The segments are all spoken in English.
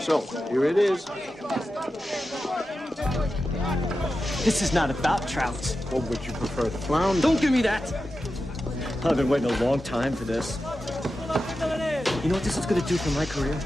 So, here it is. This is not about trout. What would you prefer, the flounder? Don't give me that! I've been waiting a long time for this. You know what this is going to do for my career?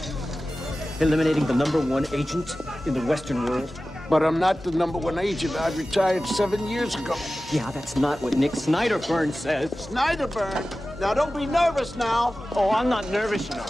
Eliminating the number one agent in the Western world. But I'm not the number one agent. I retired seven years ago. Yeah, that's not what Nick Snyderburn says. Snyderburn? Now, don't be nervous now. Oh, I'm not nervous, you know.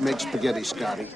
Make spaghetti, Scotty.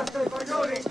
basta i coglioni!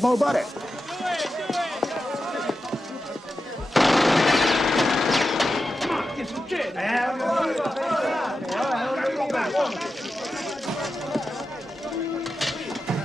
Mobare!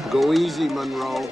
Go easy, Monroe.